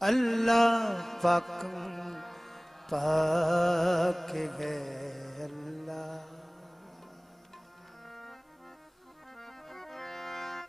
ਅੱਲਾ ਪਾਕਮ ਪਾਕ ਹੈ ਅੱਲਾ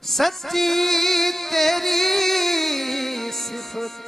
ਸੱਚੀ ਤੇਰੀ ਸਿਫਤ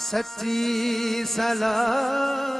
ਸੱਚੀ ਸਲਾਮ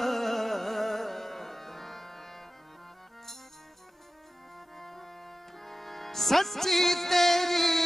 ਸੱਚੀ ਤੇਰੀ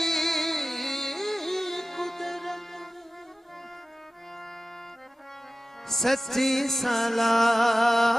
ਸੱਚੀ ਸਲਾਹ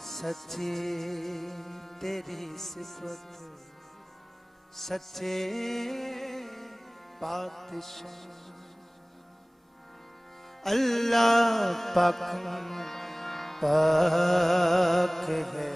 ਸੱਚੀ ਤੇਰੀ ਸਿਫਤ ਸੱਚੇ ਪਾਤਸ਼ਾਹ। ਅੱਲਾ ਪਾਕ ਪਾਕ ਹੈ।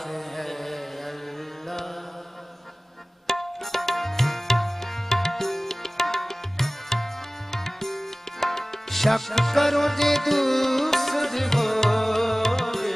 ਸ਼ੱਕ ਕਰੋ ਜੇ ਦੂਸਰ ਹੋਵੇ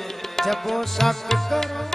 ਜਪੋ ਸ਼ੱਕ ਕਰੋ।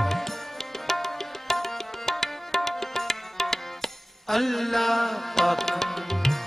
ਅੱਲਾ ਪਾਕ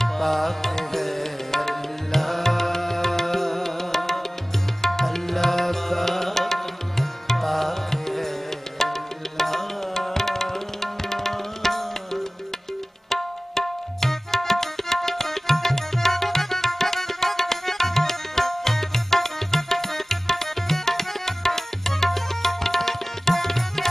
ਪਾਕ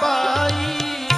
ਪਾਈ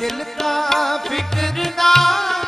ਦਿਲ ਦਾ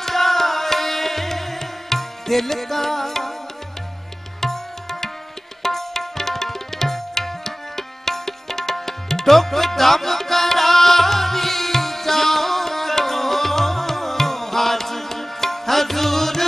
ਜਾਏ। ਦਿਲ ਦੁੱਖ ਦਮ ਕਰਾਰੀ ਜਾਓ ਕਰੋ ਹਜ਼ੂਰ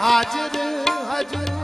ਹਾਜ਼ਰ ਹਜ਼ੂਰ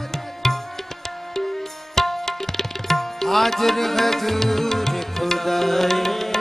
ਹਾਜ਼ਰ ਹਜ਼ੂਰ ਖੁਦਾਏ।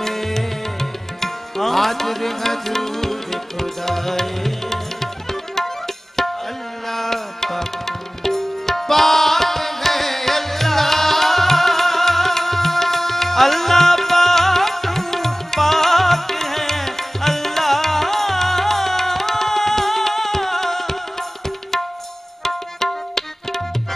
ਹਾਜ਼ਰ ਹਜ਼ੂਰ ਖੁਦਾਏ।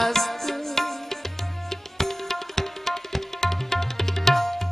دست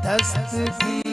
دست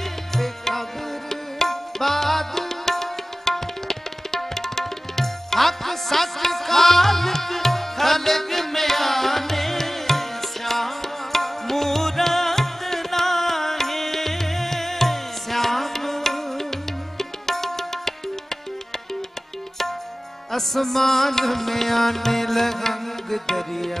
आसमान में आने लगंग दरिया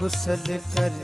गुसल कर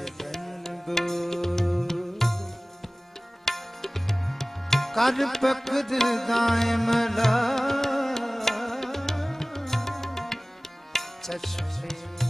कर पकद दायम ला चश्मे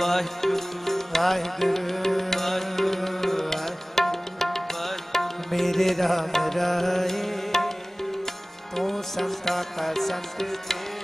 ਵਾਹਿਗੁਰੂ ਵਾਹਿਗੁਰੂ ਵਾਹਿਗੁਰੂ ਮੇਰੇ ਰਾਮ ਰਾਏ ਤੂੰ ਸੰਤਾ ਕਾ ਸੰਤ ਤੇ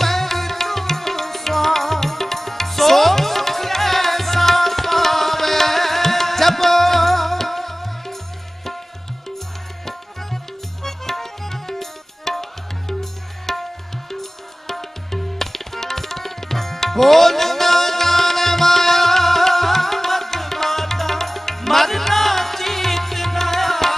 por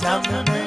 down the